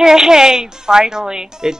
Yay! Finally. It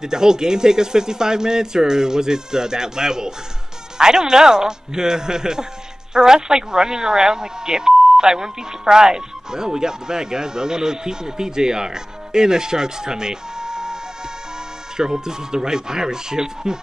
did the whole game take us 55 minutes, or was it uh, that level? I don't know. For us, like running around like dip, I wouldn't be surprised. well, we got the bad guys, but I wonder what Pete and the PJ are in a shark's tummy. Sure hope this was the right pirate ship.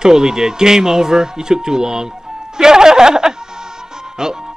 totally did. Game over. You took too long. Oh.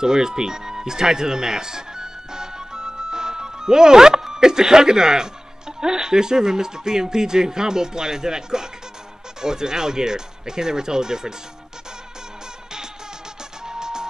So where's Pete? He's tied to the mast. Whoa! It's the crocodile! They're serving Mr. P and PJ combo platter to that cook. Oh, it's an alligator. I can never tell the difference.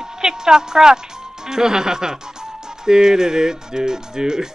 it's Tick-Tock croc. do do do do do.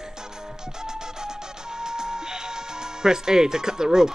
Press A to cut the rope.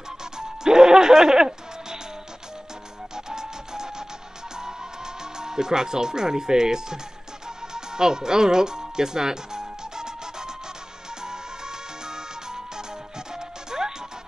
The croc's all frowny face. Oh, oh no, guess not.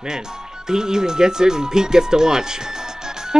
Man, Pete even gets it and Pete gets to watch.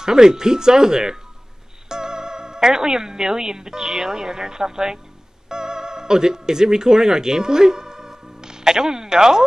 How many Pete's are there? Apparently a million bajillion or something. Oh, is it recording our gameplay? I don't know.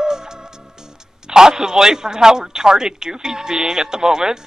Possibly from how retarded Goofy's being at the moment.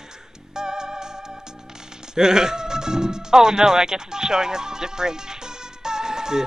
Oh no, I guess it's showing us the different.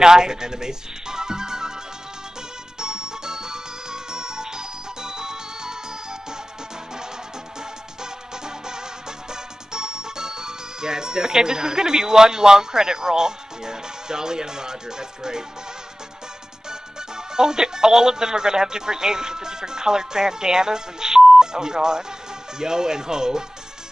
Guys. Different enemies. Yeah, it's definitely Okay, this not- is gonna be one long credit roll. Yeah, Dolly and Roger. That's great. Oh, all of them are gonna have different names with the different colored bandanas and sh- Oh god. Yo and Ho.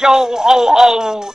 Yo, oh, oh!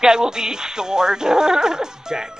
This guy will be Sword. Jack.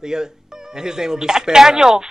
The other, and his name will be Jack Sparrow. Daniels!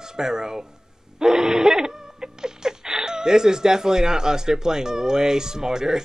Sparrow. This is definitely not us. They're playing way smarter.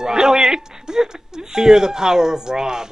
Rob. really? Fear the power of Rob.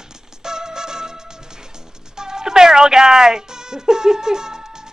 the barrel guy!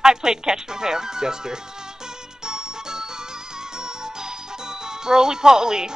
I played catch with him. Jester. Roly poly.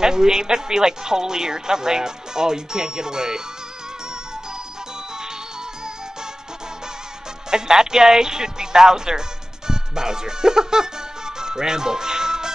That Roly- name must be like Poly or something. Crap. Oh, you can't get away. And that guy should be Bowser. Bowser. Ramble.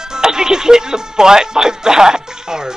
I think he's hitting the butt by Max. Hard.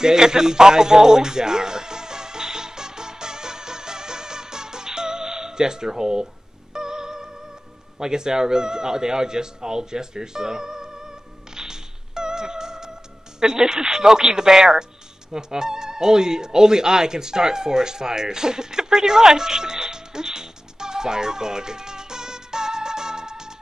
It's Davy, a bubble Jijo, Jar. Jester hole. Well, I guess they are really. Uh, they are just all jesters, so. And this is Smokey the Bear. only, only I can start forest fires. Pretty much. Firebug.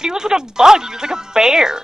He wasn't a bug, he was like a bear.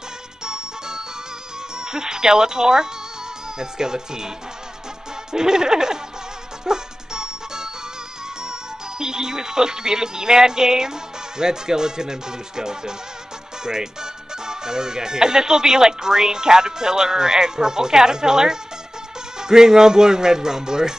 It's a Skeletor. And Skeleton. he, he was supposed to be in the He-Man game. Red skeleton and blue skeleton. Great. Now what do we got here? And this will be like green caterpillar oh, and purple, caterpillar. Green Rumbler and Red Rumbler.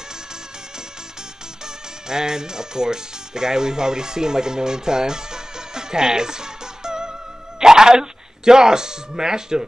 And, of course, the guy we've already seen like a million times. Taz. Taz. Just smashed him.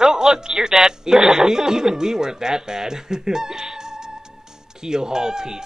Oh, look, you're dead. Even we, even we weren't that bad. Keelhaul Pete.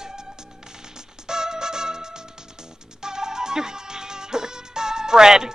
Fred.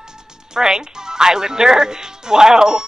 Frank. Islander. Wow.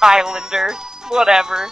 Islander. Whatever.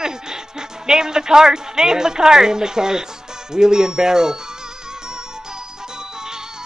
Name the carts. Name Yeah, the carts. Name the carts. Wheelie and Barrel.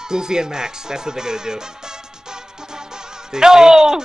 Goofy and Max. That's what they're gonna do. See? No!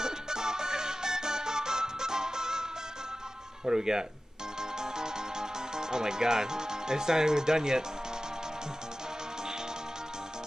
What do we got? Oh my god. It's not even done yet.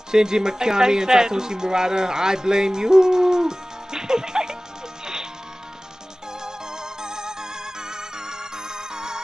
Shinji Mikami and Satoshi Murata, I blame you!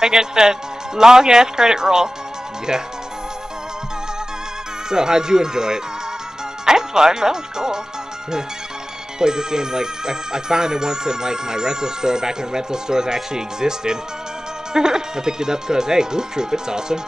like I said, long ass credit roll. Yeah. So, how'd you enjoy it? I had fun. That was cool. Played this game like I, I found it once in like my rental store back when rental stores actually existed. I picked it up because hey, Goof Troop, it's awesome.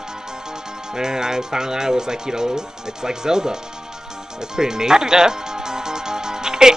And I found out I was like, you know, it's like Zelda. That's pretty neat. Kinda. It,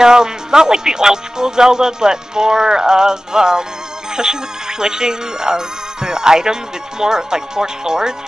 um, not like the old school Zelda, but more of, um, especially with the switching of the items, it's more like four swords.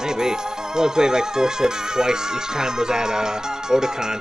Maybe. I only played like four swords twice. Each time was at uh, Otakon.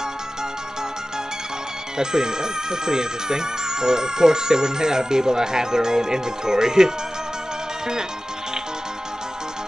That's pretty. That's pretty interesting. Well, of course they wouldn't uh, be able to have their own inventory.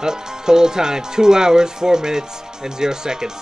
uh, total time: two hours, four minutes, and zero seconds.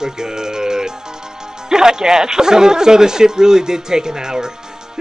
We're good. I guess. So, so the ship really did take an hour.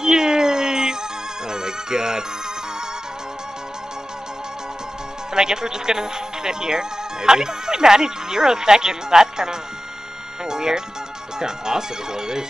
Yay! Oh my god. And I guess we're just gonna sit here. How did we manage zero seconds? That's kind of weird. That's kind of awesome, is what it is.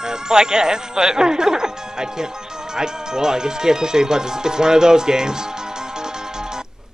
Uh, Well, I guess, but I can't. I well, I guess you can't push any buttons. It's, one of those games.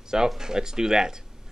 So let's do that.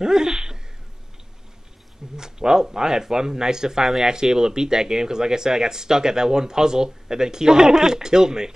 well, I had fun. Nice to finally actually able to beat that game because, like I said, I got stuck at that one puzzle and then Kilo killed me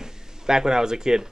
back when I was a kid.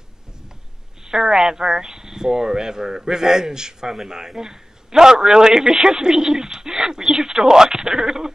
forever. Forever, revenge, finally mine. Not really, because we used we used to walk through.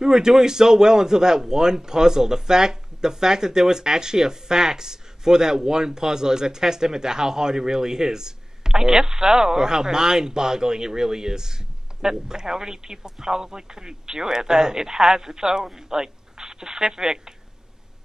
We were doing so well until that one puzzle. The fact, the fact that there was actually a fax for that one puzzle is a testament to how hard it really is, I Or- guess so. or how Or mind-boggling it really is. that how many people probably couldn't do it? That Oh. it has its own like specific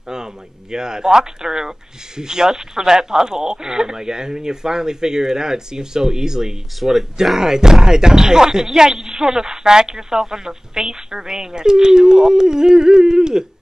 Oh my god. walkthrough just for that puzzle. Oh my god! And when you finally figure it out, it seems so easily. You just want to die, die, You want die. yeah, you just want to smack yourself in the face for being a tool.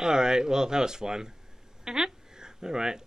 All right. Well, that was fun. Mhm. All right.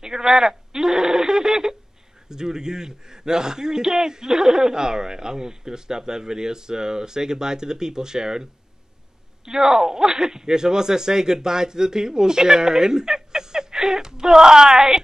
Secret Mana. Let's do it again. No. You're dead. All right. I'm gonna stop that video. So say goodbye to the people, Sharon. no. You're supposed to say goodbye to the people, Sharon. Bye.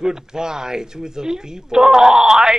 goodbye to the people. Bye.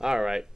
All right.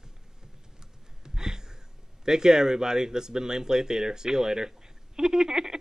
Take care, everybody. This has been Lameplay Theater. See you later.